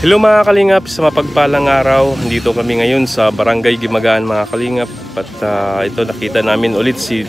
Hello mga kalingap, sa mapagpalang araw, dito kami ngayon sa Barangay Gimagaan mga kalingap at ah, ito nakita namin ulit si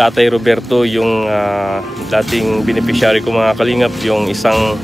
Tatay Roberto, yung ah, dating beneficiary ko mga kalingap, yung isang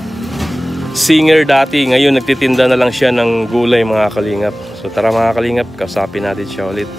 singer dati, ngayon nagtitinda na lang siya ng gulay mga kalingap. So tara mga kalingap, kasapin natin siya ulit.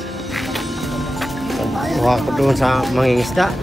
Kuha ko doon sa mangingisda.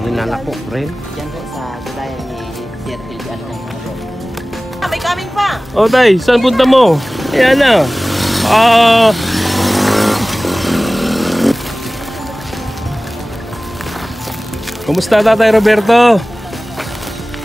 Ninalako rin. Diyan po sa gulayan ni Sir. Ah, may coming pa! Oh tay, saan punta mo? Ayan na. Ah... Kumusta Tatay Roberto?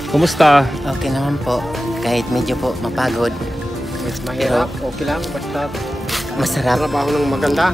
Kumusta? Okay naman po. Kahit medyo po mapagod, Mas mahirap, okay lang. Basta masarap. trabaho ng maganda.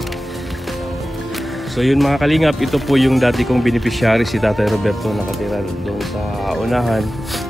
So yun mga kalingap, ito po yung dati kong beneficiary si Tatay Roberto nakatira doon sa unahan.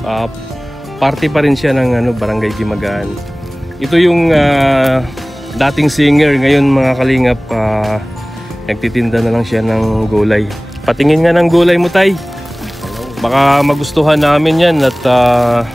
Ah, party pa rin siya ng ano, Barangay Gimagaan. Ito yung ah, dating singer, ngayon mga kalingap, ah, nagtitinda na lang siya ng gulay. Patingin nga ng gulay mo tay. Baka magustuhan namin yan at ah,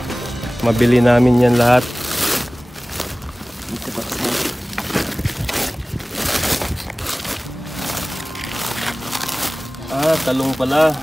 mabili namin yan lahat. Ah, talong pala.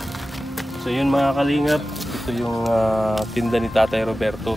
So yun mga kalingap, ito yung ah, tinda ni Tatay Roberto.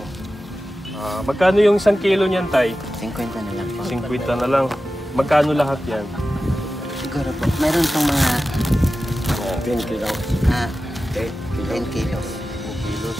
Ah, magkano yung isang kilo niyan, Tay? 50 na lang po. 50 na lang. Magkano lahat yan? Siguro po. Mayroon pong mga 10 kilo. ah, 10 kilo. 10 kilos. 10 kilos.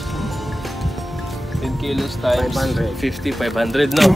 10 kilos times 50, 500 500. no?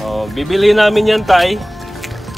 oh, bibili namin yan, Tay.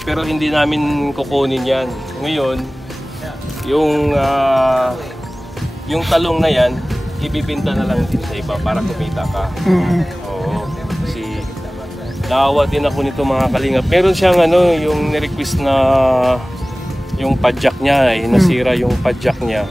Pero hindi namin kukunin yan. Ngayon, yung ah, yung talong na yan, ibibinta na lang din sa iba para kumita ka. Oo. Kasi naawa din ako nito mga kalingap. Meron siyang ano, yung ni-request na yung padjak niya, eh, nasira yung padjak niya.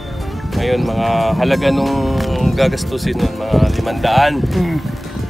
Ngayon, mga halaga nung gagastusin nun, mga limandaan.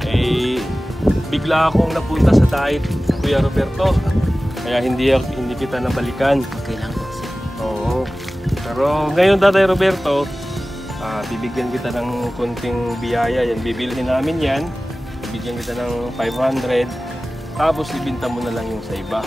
Eh, bigla akong napunta sa diet, Kuya Roberto. Kaya hindi, hindi kita nabalikan. Okay lang. Oo. Pero ngayon, Tatay Roberto, ah, bibigyan kita ng konting biyaya. Yan, bibilhin namin yan. Bibigyan kita ng 500. Tapos, ibinta mo na lang yung sa iba.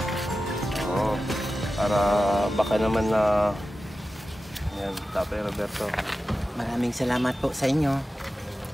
Oo. Para baka naman na... Yan, Tatay Roberto. Maraming salamat po sa inyo.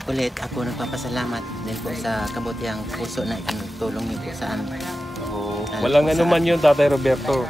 Ulit ako nagpapasalamat din po sa kabutiang puso na itinutulong niyo po sa amin. Oo. Walang ano man yun, Tatay Roberto.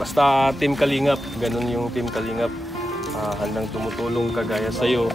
Basta Team Kalingap, ganun yung Team Kalingap. Ah, handang tumutulong kagaya sa'yo.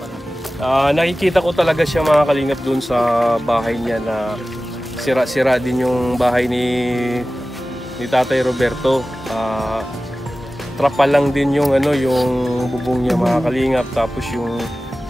Ah, nakikita ko talaga siya mga Kalingap doon sa bahay niya na sira-sira din yung bahay ni ni Tatay Roberto. Ah, trapal lang din yung ano yung bubong niya mga Kalingap tapos yung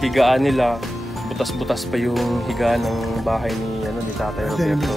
higaan nila butas-butas pa yung higaan ng bahay ni ano ni Tatay Roberto.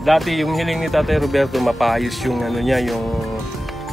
Dati yung hiling ni Tatay Roberto mapayos yung ano niya yung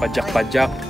padyak-padyak.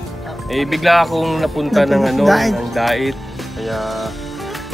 Eh bigla akong napunta ng ano ng dait. Kaya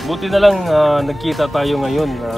buti na lang ah, nagkita tayo ngayon na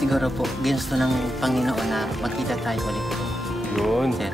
Siguro po, ginusto ng Panginoon na magkita tayo ulit yun. Sir.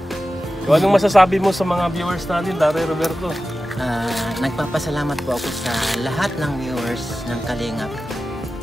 So, anong masasabi mo sa mga viewers natin, Tatay Roberto? Ah, nagpapasalamat po ako sa lahat ng viewers ng Kalingap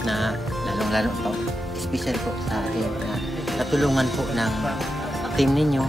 na lalong-lalo po, special po sa akin na natulungan po ng team ninyo,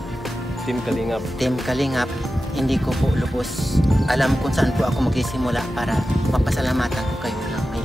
Team Kalingap. team Kalingap. Hindi ko po lubos alam kung saan po ako magsisimula para mapasalamatan ko kayo ng may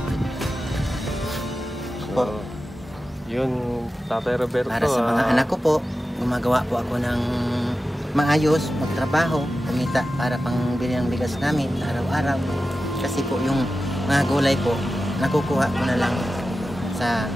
So, yun, Tatay Roberto. Para sa mga ah, anak ko po, gumagawa po ako ng maayos, magtrabaho, kumita para pangbili ng bigas namin araw-araw. Kasi po yung mga gulay po, nakukuha ko na lang sa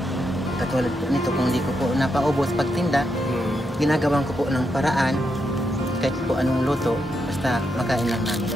katulad po nito kung hindi ko po napaubos pagtinda, hmm, ginagawan ko po ng paraan kahit po anong luto, basta makain lang namin.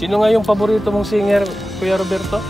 Sino nga yung paborito mong singer, Kuya Roberto?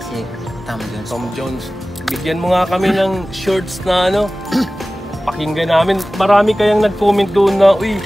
Kasi Tom Jones Tom. Jones. Bigyan mo nga kami ng shorts na ano, pakinggan namin. Marami kayang nag-comment doon na, uy,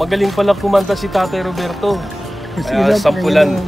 magaling pala kumanta si Tatay Roberto. Kaya sampulan.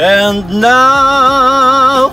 And now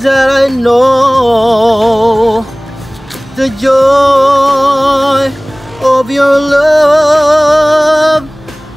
that I know the joy of your love,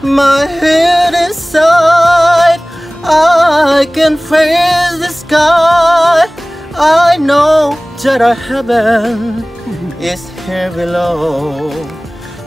my head inside, I can face the sky I know that our heaven is here below.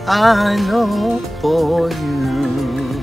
I know for you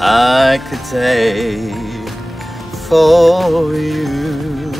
I could take for you.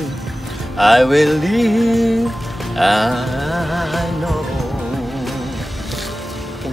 I will leave. I know.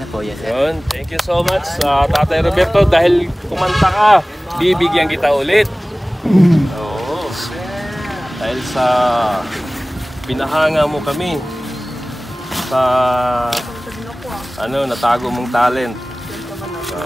Po, yes sir. Yun, thank you so much sa Tatay Roberto dahil kumanta ka, bibigyan kita ulit. Oo. Dahil sa pinahanga mo kami sa ano, natago mong talent. So,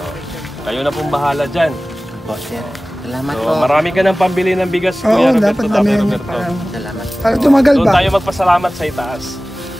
kayo na pong bahala dyan. Po, sir. Salamat So, po. marami ka ng pambili ng bigas, Oo, Kuya Roberto, dapat Tatay dami Roberto. Salamat po. para tumagal Doon ba? tayo magpasalamat sa itaas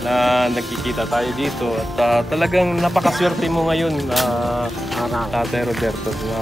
na nagkikita tayo dito at ah, talagang napakaswerte mo ngayon na Tatay Roberto na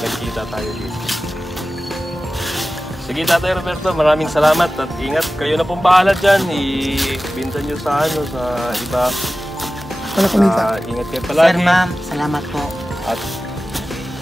nagkita tayo dito. Sige Tatay Roberto, maraming salamat at ingat kayo na pong bahala dyan. Ibinta nyo sa ano, sa iba. Para kumita. Ah, ingat kayo Sir, palagi ma'am, salamat po. at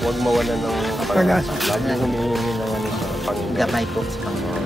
huwag mawalan ng Pag-asa. Lagi humihingi ng ano sa Panginoon. Gabay po sa Panginoon.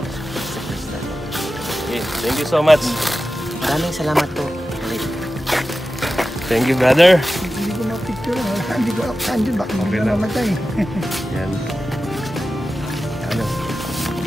Okay, thank you so much. Maraming salamat po. Thank you brother. Hindi ko na-picture. Hindi ko up-handed. Baka Okay lang. mamatay. Yan. Ano?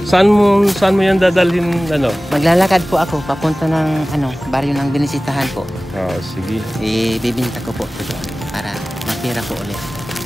Saan mo saan mo yan dadalhin ano? Maglalakad po ako papunta ng ano, baryo ng binisitahan po. Ah, sige. Ibibinta ko po ito para matira po ulit.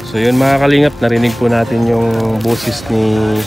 So yun mga kalingap, narinig po natin yung boses ni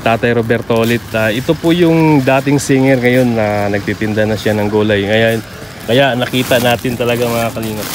Tatay Roberto ulit. Ah, ito po yung dating singer ngayon na nagtitinda na siya ng gulay. Kaya, kaya nakita natin talaga mga kalingap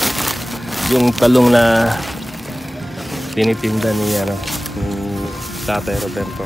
yung talong na tinitinda ni, ano, ni Tatay Roberto.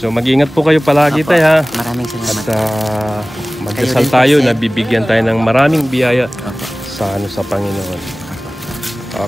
So mag-ingat po kayo palagi Opo. tayo ha. Maraming At salamat. magdasal Kayo din po, tayo na bibigyan tayo ng maraming biyaya Opo. sa ano sa Panginoon.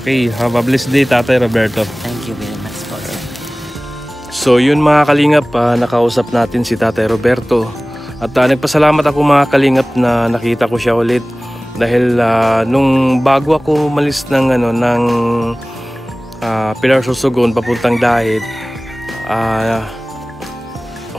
Okay, have a blessed day Tatay Roberto. Thank So yun mga kalingap, ah, nakausap natin si Tatay Roberto. At ah, nagpasalamat ako mga kalingap na nakita ko siya ulit dahil ah, nung bago ako umalis ng ano ng uh, Pilar Sorsogon papuntang Dahit, ah,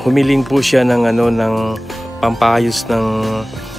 humiling po siya ng ano ng pampayos ng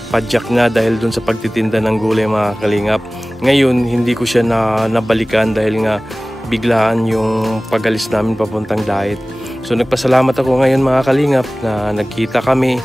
padyak na dahil dun sa pagtitinda ng gulay mga kalingap. Ngayon hindi ko siya na nabalikan dahil nga biglaan yung pagalis namin papuntang Dahit. So nagpasalamat ako ngayon mga kalingap na nagkita kami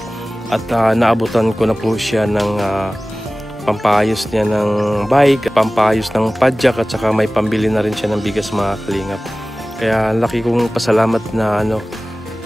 at ah, naabutan ko na po siya ng ah, pampayos niya ng bike, pampayos ng padyak at saka may pambili na rin siya ng bigas mga kalingap. Kaya laki kong pasalamat na ano,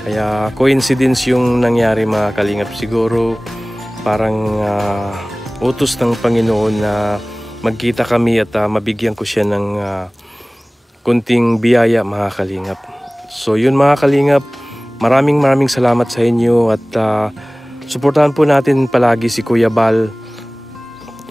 kaya coincidence yung nangyari mga kalingap. Siguro parang ah, utos ng Panginoon na magkita kami at ah, mabigyan ko siya ng ah, kunting biyaya mga kalingap. So yun mga kalingap, maraming maraming salamat sa inyo at ah, suportahan po natin palagi si Kuya Bal.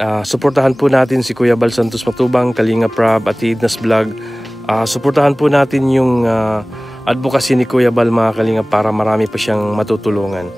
Ah, suportahan po natin si Kuya Bal Santos Matubang, Kalinga Prab at Idnas Vlog. Ah, suportahan po natin yung ah, advocacy ni Kuya Bal mga kalingap para marami pa siyang matutulungan.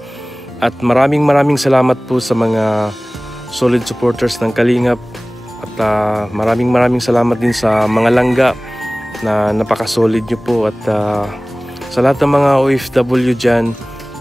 At maraming maraming salamat po sa mga solid supporters ng Kalingap at ah, maraming maraming salamat din sa mga langga na napaka-solid nyo po at ah, sa lahat ng mga OFW dyan,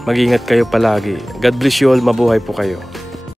mag-ingat kayo palagi. God bless you all, mabuhay po kayo.